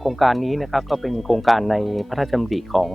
โครงการนี้นะครับก็เป็นโครงการในพระราชดำริของ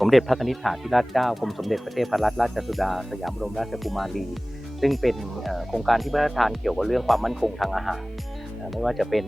สมเด็จพระนิธิถาธิราชเจ้ากรมสมเด็จพระเทพรัตนราชสุดาสยามบรมราชกุมารี ซึ่งเป็นโครงการที่พระราชทานเกี่ยวกับเรื่องความมั่นคงทางอาหารไม่ว่าจะเป็น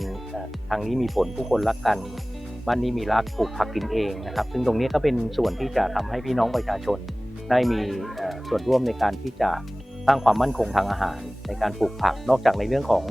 ทางนี้มีผลผู้คนรักกันบ้านนี้มีรักปลูกผักกินเองนะครับ ซึ่งตรงนี้ก็เป็นส่วนที่จะทำให้พี่น้องประชาชน ได้มีส่วนร่วมในการที่จะสร้างความมั่นคงทางอาหาร ในการปลูกผักนอกจากในเรื่องของ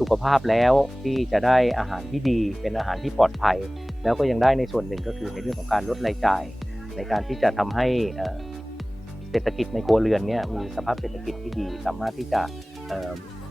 สุขภาพแล้วที่จะได้อาหารที่ดี เป็นอาหารที่ปลอดภัย แล้วก็ยังได้ในส่วนหนึ่งก็คือในเรื่องของการลดรายจ่าย ในการที่จะทำให้เศรษฐกิจในครัวเรือนเนี่ยมีสภาพเศรษฐกิจที่ดี สามารถที่จะ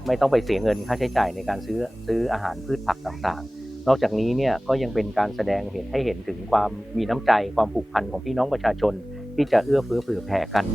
ไม่ต้องไปเสียเงินค่าใช้จ่ายในการซื้อซื้ออาหารพืชผักต่างๆ นอกจากนี้เนี่ยก็ยังเป็นการแสดงเห็นให้เห็นถึงความมีน้ำใจความผูกพันของพี่น้องประชาชน ที่จะเอื้อเฟื้อเผื่อแผ่กัน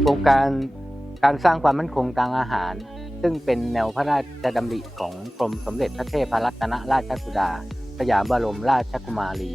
โครงการการสร้างความมั่นคงทางอาหาร ซึ่งเป็นแนวพระราชดำริของกรมสมเด็จพระเทพรัตนราชสุดา สยามบรมราชกุมารี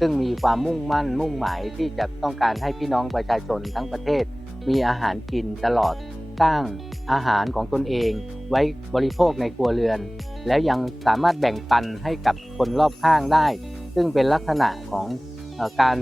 ซึ่งมีความมุ่งมั่นมุ่งหมายที่จะต้องการให้พี่น้องประชาชนทั้งประเทศ มีอาหารกินตลอดสร้างอาหารของตนเอง ไว้บริโภคในครัวเรือน แล้วยังสามารถแบ่งปันให้กับคนรอบข้างได้ ซึ่งเป็นลักษณะของอการ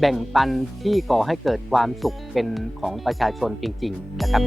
แบ่งปันที่ก่อให้เกิดความสุขเป็นของประชาชนจริง ๆ นะครับ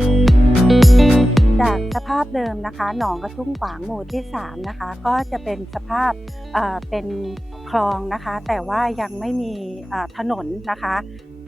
จากสภาพเดิมนะคะหนองกระทุ่งขวางหมู่ที่3นะคะก็จะเป็นสภาพเป็นคลองนะคะ แต่ว่ายังไม่มีถนนนะคะ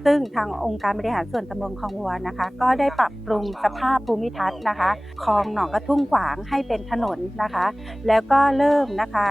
ซึ่งทางองค์การบริหารส่วนตำบลคลองวัวนะคะ ก็ได้ปรับปรุงสภาพภูมิทัศน์นะคะคลองหนองกระทุ่งขวางให้เป็นถนนนะคะ แล้วก็เริ่มนะคะ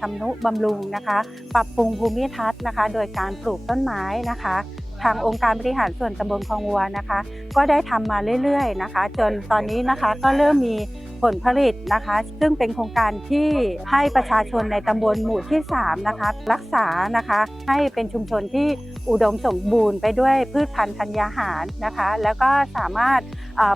ทำนุบำรุงนะคะ ปรับปรุงภูมิทัศน์นะคะ โดยการปลูกต้นไม้นะคะ ทางองค์การบริหารส่วนตำบลคลองวัวนะคะ ก็ได้ทำมาเรื่อยๆนะคะ จนตอนนี้นะคะก็เริ่มมีผลผลิตนะคะ ซึ่งเป็นโครงการที่ให้ประชาชนในตำบลหมู่ที่ 3 นะคะ รักษานะคะให้เป็นชุมชนที่อุดมสมบูรณ์ไปด้วยพืชพันธุ์ธัญญาหารนะคะ แล้วก็สามารถ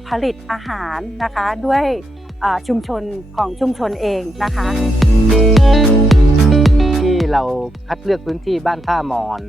ผลิตอาหารนะคะด้วยชุมชนของชุมชนเองนะคะ ที่เราคัดเลือกพื้นที่บ้านท่ามอน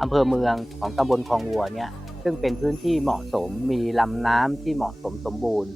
อำเภอเมืองของตำบลคลองวัวเนี่ยซึ่งเป็นพื้นที่เหมาะสมมีลำน้ำที่เหมาะสมสมบูรณ์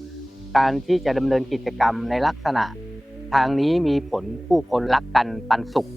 การที่จะดำเนินกิจกรรมในลักษณะ ทางนี้มีผลผู้คนรักกันปันสุข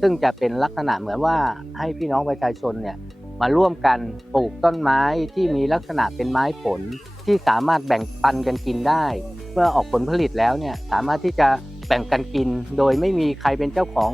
ซึ่งจะเป็นลักษณะเหมือนว่าให้พี่น้องประชาชนเนี่ยมาร่วมกันปลูกต้นไม้ที่มีลักษณะเป็นไม้ผลที่สามารถแบ่งปันกันกินได้ เมื่อออกผลผลิตแล้วเนี่ยสามารถที่จะแบ่งกันกิน โดยไม่มีใครเป็นเจ้าของ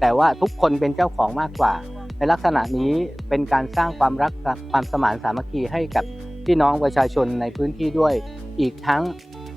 แต่ว่าทุกคนเป็นเจ้าของมากกว่า ในลักษณะนี้เป็นการสร้างความรักความสมานสามัคคีให้กับพี่น้องประชาชนในพื้นที่ด้วย อีกทั้ง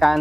การ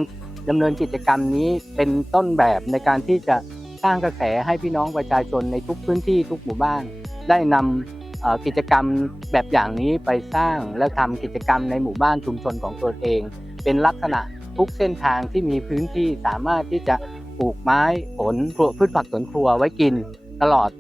ดำเนินกิจกรรมนี้เป็นต้นแบบในการที่จะสร้างกระแสให้พี่น้องประชาชนในทุกพื้นที่ทุกหมู่บ้าน ได้นำเอ่อกิจกรรมแบบอย่างนี้ไปสร้างและทำกิจกรรมในหมู่บ้านชุมชนของตนเอง เป็นลักษณะทุกเส้นทางที่มีพื้นที่สามารถที่จะปลูกไม้ผลพืชผักสวนครัวไว้กิน ตลอด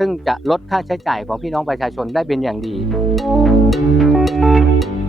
ซึ่งจะลดค่าใช้จ่ายของพี่น้องประชาชนได้เป็นอย่างดี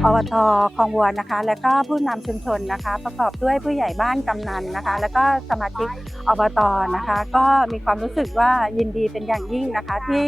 อบตคลองวัวนะคะ และก็ผู้นำชุมชนนะคะ ประกอบด้วยผู้ใหญ่บ้านกำนันนะคะ แล้วก็สมาชิกอบตนะคะ ก็มีความรู้สึกว่ายินดีเป็นอย่างยิ่งนะคะ ที่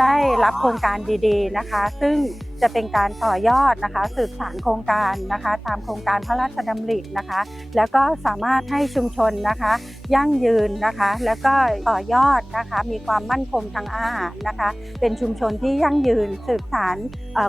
ได้รับโครงการดีๆนะคะ ซึ่งจะเป็นการต่อยอดนะคะ สืบสานโครงการนะคะ ตามโครงการพระราชดำรินะคะ แล้วก็สามารถให้ชุมชนนะคะ ยั่งยืนนะคะ แล้วก็ต่อยอดนะคะ มีความมั่นคงทางอาหารนะคะ เป็นชุมชนที่ยั่งยืนสืบสาน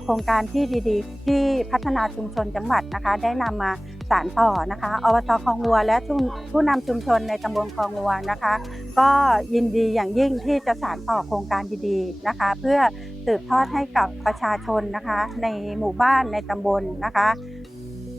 โครงการที่ดีๆ ที่พัฒนาชุมชนจังหวัดนะคะ ได้นำมา สานต่อนะคะอบตคลองวัว และผู้ผู้นำชุมชนในตำบลคลองวัวนะคะ ก็ยินดีอย่างยิ่งที่จะสานต่อโครงการดีๆนะคะ เพื่อสืบทอดให้กับประชาชนนะคะ ในหมู่บ้านในตำบลนะคะ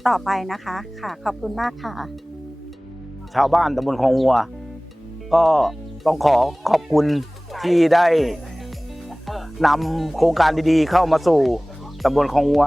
ต่อไปนะคะค่ะขอบคุณมากค่ะ ชาวบ้านตำบลคลองวัว ก็ต้องขอขอบคุณที่ได้นำโครงการดีๆ เข้ามาสู่ตำบลคลองวัว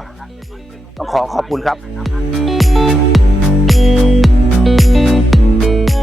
ต้องขอขอบคุณครับ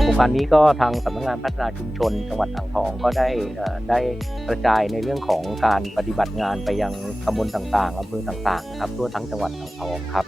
โครงการนี้ก็ทางสำนักงานพัฒนาชุมชน จังหวัดอ่างทองก็ได้ได้กระจายในเรื่องของการปฏิบัติงานไปยังตำบลต่างๆอำเภอต่างๆนะครับทั่วทั้งจังหวัดอ่างทองครับ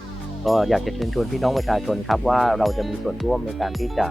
ก็อยากจะเชิญชวนพี่น้องประชาชนครับว่าเราจะมีส่วนร่วมในการที่จะ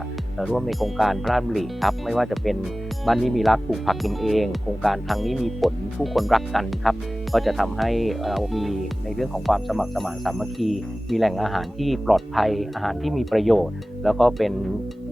ร่วมในโครงการพระราชดำริครับ ไม่ว่าจะเป็นบ้านนี้มีรักปลูกผักกินเอง โครงการทางนี้มีผลผู้คนรักกันครับ ก็จะทำให้เรามีในเรื่องของความสมัครสมานสามัคคี มีแหล่งอาหารที่ปลอดภัย อาหารที่มีประโยชน์ แล้วก็เป็น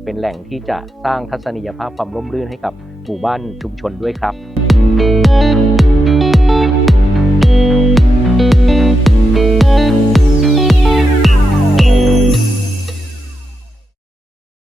เป็นแหล่งที่จะสร้างทัศนียภาพความร่มรื่นให้กับหมู่บ้านชุมชนด้วยครับ